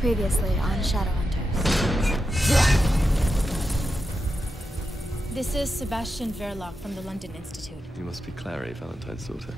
Previously on Shadowhunters. This is Sebastian Verlac from the London Institute. You must be Clary, Valentine's daughter.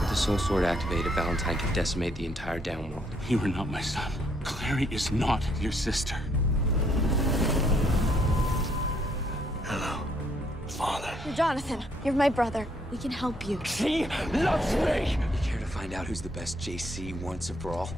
With the Soul Sword activated, Valentine can decimate the entire downworld. You are not my son. Clary is not your sister. You're Jonathan. You're my brother. We can help you. She loves me! You care to find out who's the best JC once and for all?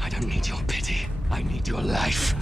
I don't need your pity. I need your life.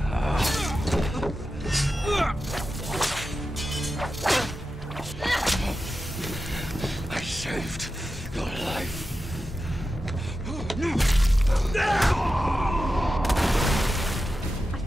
I saved your life.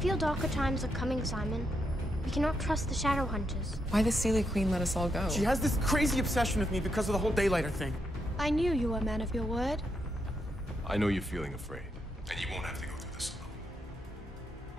I feel darker times are coming, Simon. We cannot trust the Shadowhunters. Why the Seelie Queen let us all go? She has this crazy obsession with me because of the whole Daylighter thing. I knew you were a man of your word. I know you're feeling afraid, and you won't have to go through this alone.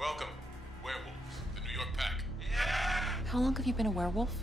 Welcome, werewolves, the New York Pack. Yeah! How long have you been a werewolf?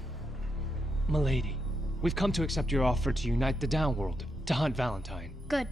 Milady, we've come to accept your offer to unite the Downworld, to hunt Valentine. Good.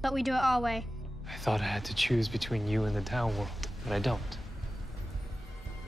But we do it our way. I thought I had to choose between you and the Downworld, but I don't.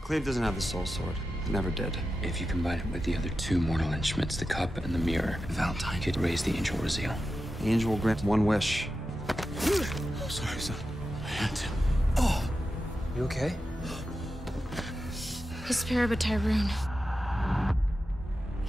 Clave doesn't have the soul sword. Never did. If you combine it with the other two mortal instruments, the cup and the mirror, Valentine could raise the angel Raziel. The angel will grant one wish. I'm sorry, son. I had to. Oh! You okay? Hesperaba Tyrone.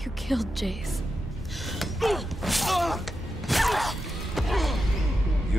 You killed Jace. Ah! Ah!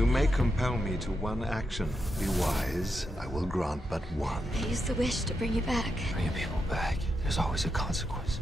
You may compel me to one action. Be wise. I will grant but one. I use the wish to bring you back. Bringing people back, there's always a consequence.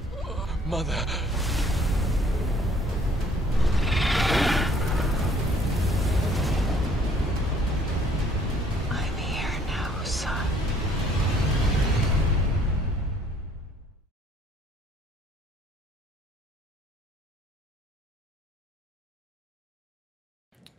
Mother.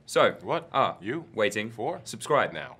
So, What? ah, You? waiting. For? Subscribe now.